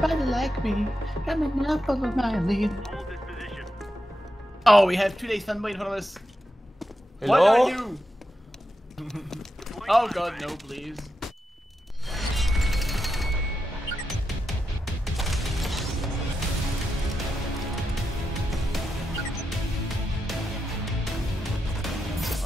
Nobody like me. Coming up over my lead. Oh, we have Tweeday fanboy in front of us. What Hello? are you? oh god, no, please.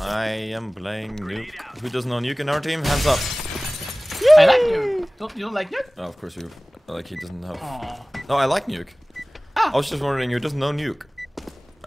I am playing Nuke. Who doesn't know Nuke in our team? Hands up. I like you. Don't, you don't like it? Oh, of course you. Like he doesn't have. Oh. No, I like Nuke. Ah. I was just wondering who doesn't know Nuke.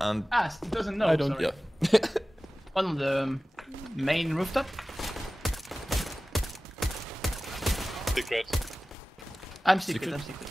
And Ah, he doesn't know. I don't. sorry. yeah. On the um, main rooftop. Secret. I'm secret, Secret? I'm secret.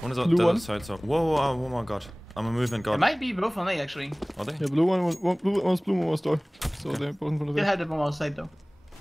one is on the other side. So whoa, whoa, oh, oh my god. I'm a movement It might be both on A actually. Are they? Yeah, blue one, was- one blue one's blue, one was door. So they're both in front of Still it. have the bomb outside though.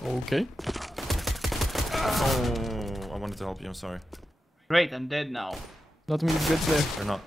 Okay. Oh, I wanted to help you. I'm sorry. Great, I'm dead now. Not many gets there. You're not.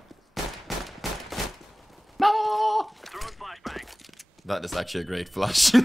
No! That is actually a great flash.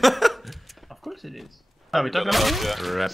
Of course it is. Are we talking about it? Yeah. Rep.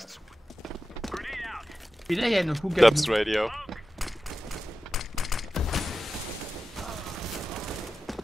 We didn't know who got Depths radio.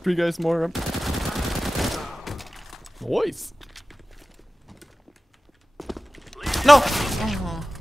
Three guys more. Nice. No.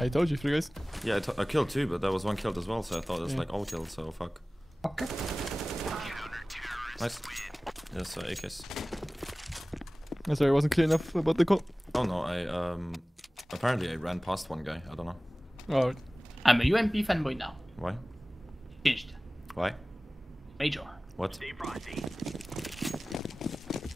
I told you, three guys. Yeah, I, t I killed two, but that was one killed as well. So I thought it was Yeah. like all kills. So fuck. Okay. Nice. Yes, uh, AKs. I'm sorry, I wasn't clear enough about the call. Oh no, I um. Apparently, I ran past one guy. I don't know Oh, I'm a UMP fanboy now. why. Changed. Why? Major. What?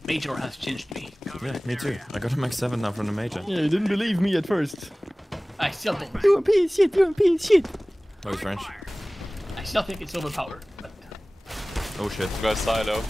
Major has changed me. Yeah, me too. I got a MAG-7 now from the major. yeah, you didn't believe me at first. I still don't. You a piece shit, you a piece shit. Oh, he's French. I still think it's overpowered, but Oh shit. You guys silo.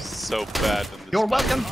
So bad in this. you're welcome.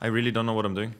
I really don't know what I'm doing.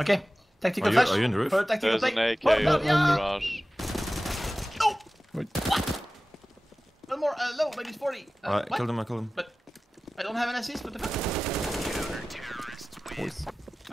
Okay. Tactical Are you- flash. are you in the roof? For tactical There's an. AK Oh, in no, the yeah. garage. No! Wait. One more, uh, low, but he's 40. Uh, Alright, what? killed him. I killed him. But I don't have an assist, what the fuck?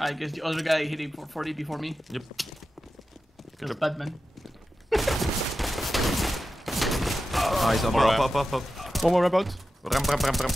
I guess the other guy hit him for 40 before me. Yep. That's job. Batman. Nice. Up, Alright. up, up, up, up. One more ramp out. Ram, ram, ram, ram.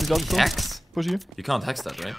He's out He still. hacks. Push you. You can't hex that, right?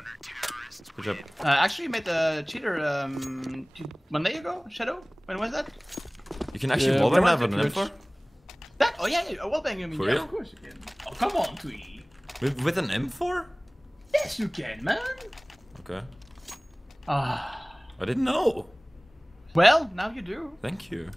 Good job. Uh, actually met a cheater um, two- one day ago, Shadow. When was that? You can actually Yeah, wallbang but- that with an M4? That? Oh yeah, yeah, a wallbang you mean? For yeah, real? of course you can. Oh come on, Twee. With, with an M4? Yes, you can, man. Okay. Ah. I didn't know. Well, now you do. Thank you.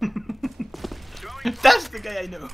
That's the guy I know.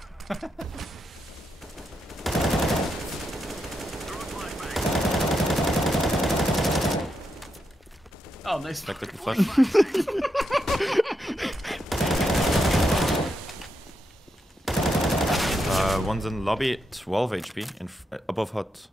oh, nice. Tactical flash. uh, one's in lobby, 12 HP, uh, above hut.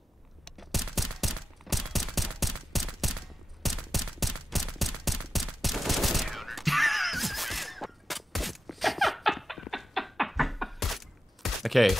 Okay.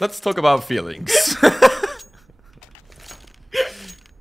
Let's talk about feelings.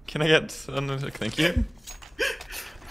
Can I get another thank you?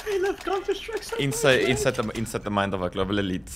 I love Counter Strike so Inside inside the inside the mind of a global elite.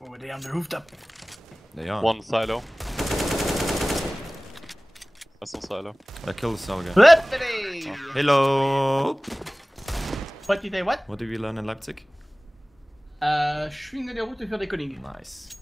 Over there on the rooftop. they are. One silo. That's no silo. I killed the cell guy. Flippity! Hello. What did they what? What did we learn in Leipzig? Uh, schwingen der Route für die Koning. Nice.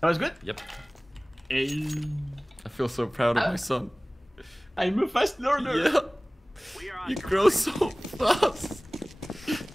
That was good? Yep. Hey. I feel so proud of Ah. my son. I'm a fast learner. Yeah. You grow so fast.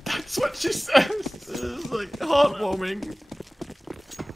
That's what she says. It's like heartwarming.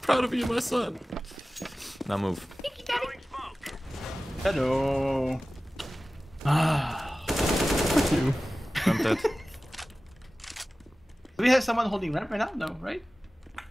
Proud of you, my son. Now move. Hello. Ah. Fuck you. I'm dead. Do we have someone holding ramp right now? No, right?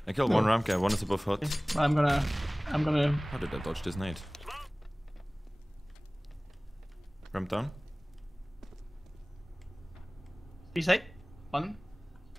I killed one ramp guy. One is above hut. Well, I'm gonna, I'm gonna. How did I dodge this nade? Ramp down. Side. One.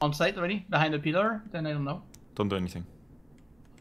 On site already, behind the pillar. Then I don't know. Don't do anything.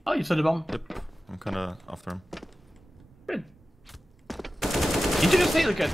Oh, you saw the bomb. Yep. I'm kinda after him. Good. Did you just say look at?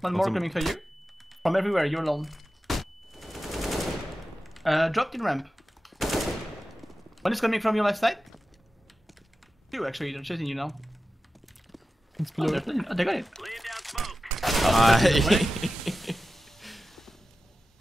One more coming for you. From everywhere, you're alone. Uh, dropped in ramp. One is coming from your left side. Two actually, they're chasing you now. It's Oh, below. they're, oh, they got it. Aye.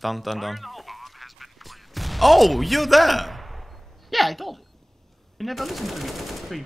down, down, down. Oh, you there? Yeah, I told you. You never listen to me. To you.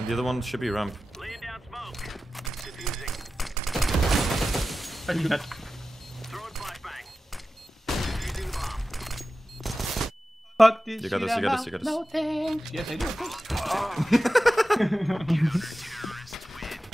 And the other one should be ramp. Laying down smoke. Diffusing. I think that. Throwing flashbang. Defusing the bomb. Fuck this You got this, you got this, you got this. No thanks. Yes, I do, of course.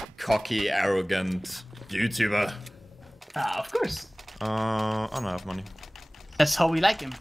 Cocky, arrogant YouTuber. Ah, of course. Uh, I don't have money. That's how we like him.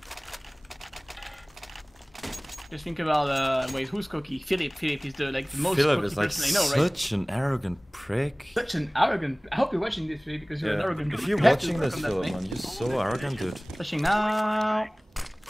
Just think about uh wait, who's cocky? Philip. Philip is the like the most Philip cocky is like person I know, right? such an arrogant prick. Such an arrogant. I hope you're watching this video because you're an arrogant. If you're You watching this, on Philip, man, you're so arrogant, dude. Flashing now.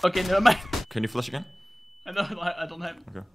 Okay, never mind. Can you flash again? I don't. I I don't have. Okay.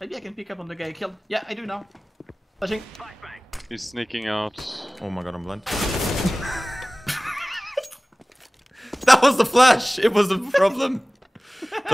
Maybe I can pick up on the guy I killed. Yeah, I do now. Flashing. Flashbang. He's sneaking out. Oh my god, I'm blind. that was the flash! It was the problem!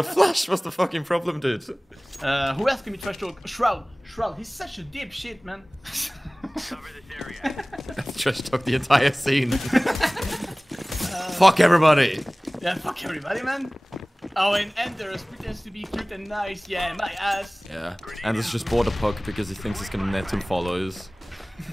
The flash was the fucking problem, dude. Uh, who else can be trash talk? Shroud. Shroud. He's such a dipshit, man. Cover this area. Trash talk the entire scene. Fuck everybody! yeah, fuck everybody, man. Oh, and Anders pretends to be cute and nice. Yeah, my ass. Yeah, Anders just bought a puck because he thinks he's gonna net him follows.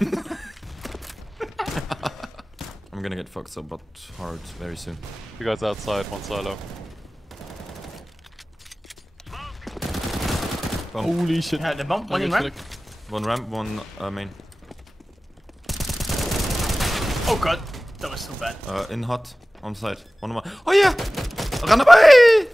I'm gonna get fucked so but hard very soon. You guys outside, one silo. Holy shit. Yeah, the bomb. One in ramp. Philip. One ramp, one uh, main. Oh god, that was so bad. Uh, in hot, on side. One more. Oh yeah! Run away!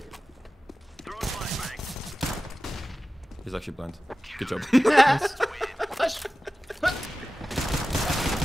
He's actually blind. Good job. Flash.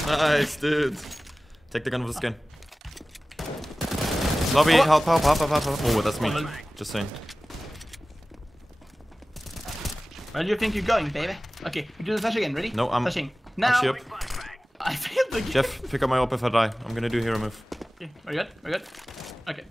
nice, dude. Take the gun with the skin. Lobby, help, help, help, help, help, help. Oh, that's me. Just saying. Where do you think you're going, baby? Okay, we do the flash again. Ready? No, I'm- flashing. Now. Actually up. Flashbang. I failed again. Jeff, pick up my op if I die. I'm gonna do hero move. Okay, we're good. We're good. Okay.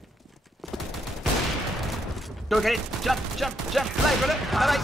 Go get it. Jump, jump, jump. Bye, brother. Bye, bye.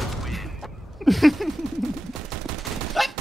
Ah!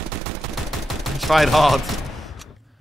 I tried hard.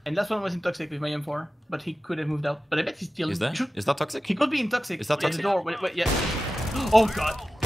And last one was in toxic with my M4, but he could have moved out. But I bet he's still. Is that? Should- Is that toxic? He could be in toxic. Is that Yeah. The door. Wait, wait, yeah. Oh god.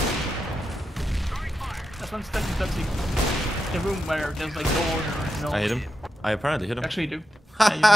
That's one stuck in toxic. The room where there's like doors or no. I hit him. I apparently hit him. Actually, do. Yeah, you do.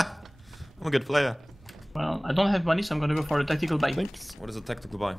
I'm a good player. well, I don't have money, so I'm gonna go for the tactical buy. Thanks. What is a tactical buy?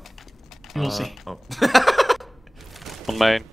We'll Uh, see. Oh. On main.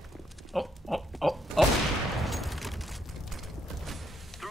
Oh, oh, oh, oh.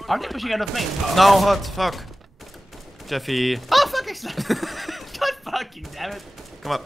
Are they pushing out of main? no, hot, fuck. Jeffy, Oh fuck! I slept. God fucking damn it! come up.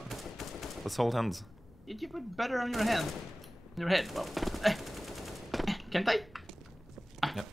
Let's hold hands. Did you put butter on your hand? On your head? Well, eh. Eh, can't I? Ah. Yep.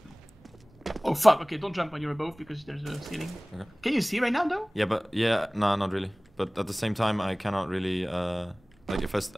Oh fuck! Okay, don't jump when you're above because there's a ceiling. Okay. Can you see right now though? Yeah, but yeah, nah, not really. But at the same time, I cannot really, uh, like if I, st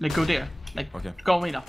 Like go there. Like Okay. go away now.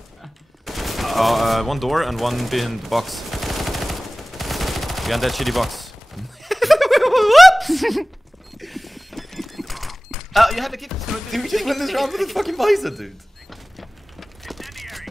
uh, uh, one door and one behind the box. Behind that shitty box. What? Oh, you have the kit. Did we just win this round with a fucking visor, dude. Incendiary.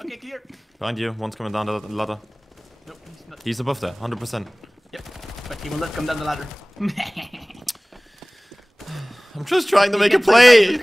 okay, clear. Behind you, one's coming down the ladder. Nope, he's not. He's above there, 100%. Yep. But he will not come down the ladder. I'm just trying to make a play.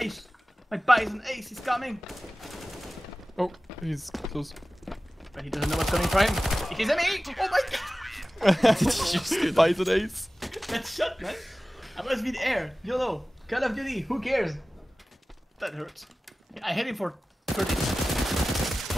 my Bizon play! ace. My ace is coming. Oh, he's close. But he doesn't know what's coming for him. It is a me! Oh my god! Did you just do that? Bizon ace. That shot, man. I must be the air. YOLO. Call of Duty. Who cares? That hurts. I hit him for 30.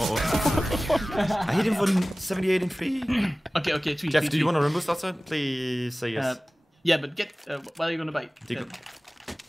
Uh-oh. I hit him for 78 and 3. Okay, okay, tweet. Jeff, tweet, do you tweet. want to rimbo outside? Please say yes. Uh, yeah, but get. Uh, what are you gonna buy? Deagle.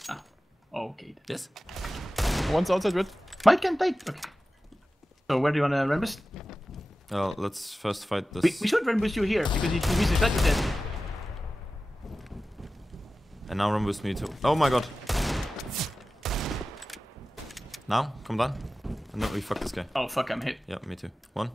Uh, ah. Okay. yes? One's outside red. Why can't I? Okay. So where do you wanna rambus? Well, let's first fight this. We, we should rambus you here because if you miss the shot, you're dead. And now run boost me too. Oh my god. Now, come down. And then we fuck this guy. Oh fuck, I'm hit. Yeah, me too. One.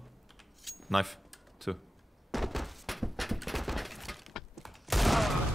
Knife. Two.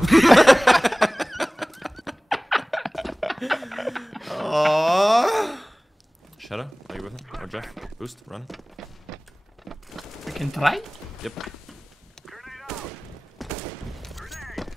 Aww. Shadow, are you with him? Or Jeff? Boost, run. We can try. Yep. Grenade out. Grenade.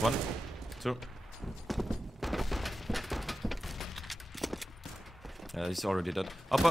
One, two. Yeah, he's already dead. Upper.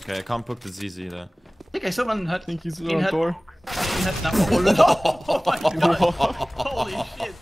Okay, I can't poke the ZZ there. I think I saw one hut. I think he's In on hut. door. In hut now. Oh, no. oh my god. Holy shit.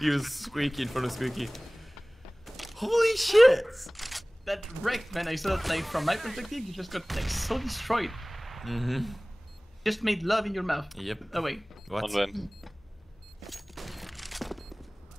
He was squeaky in front of squeaky. Holy shit! That wrecked man. I saw that like from my perspective, you just got like so destroyed. Mm-hmm. Just made love in your mouth. Yep. Oh wait. What?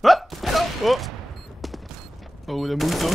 One win. Oh! Oh, the moves though.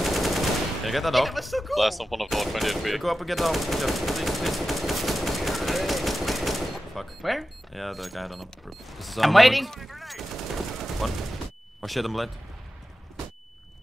Can I get that That up? was so cool. Last one of our 20 HP. Go up and get down. Jeff, please, please. Fuck. Where? Yeah, the er guy, I don't know. This is I'm our waiting. moment. One. Oh shit, I'm late.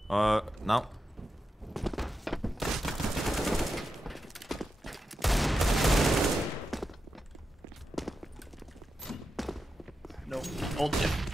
Uh, now. No. Oh, Old Jeff.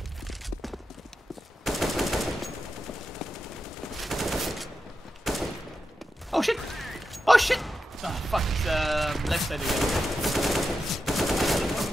Shit! Oh shit! Oh fuck, it's uh, left side again.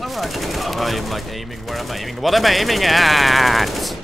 Where are you? I'm like aiming. Where am I aiming? What am I aiming at?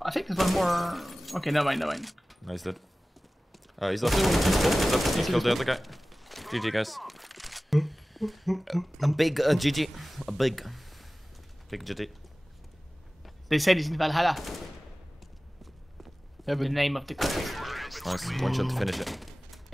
I think there's one more. Okay, never mind, never mind. Nice, dude. Uh, he's up. He's up. He killed the other guy. GG, guys. A big uh, GG. A big. Big GG. They said it's in Valhalla, the name of the country. Nice. One shot to finish it.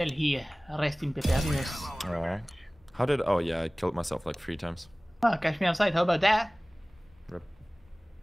Tell here, rest in happiness. Alright. How did? Oh yeah, I killed myself like three times. Oh, catch me outside, how about that? Rip.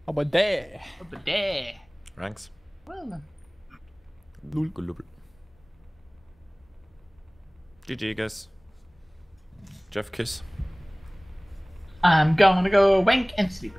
How about that? How about that? Ranks. Well then. Gulubl. GG, guys. Jeff kiss. I'm gonna go wank and sleep.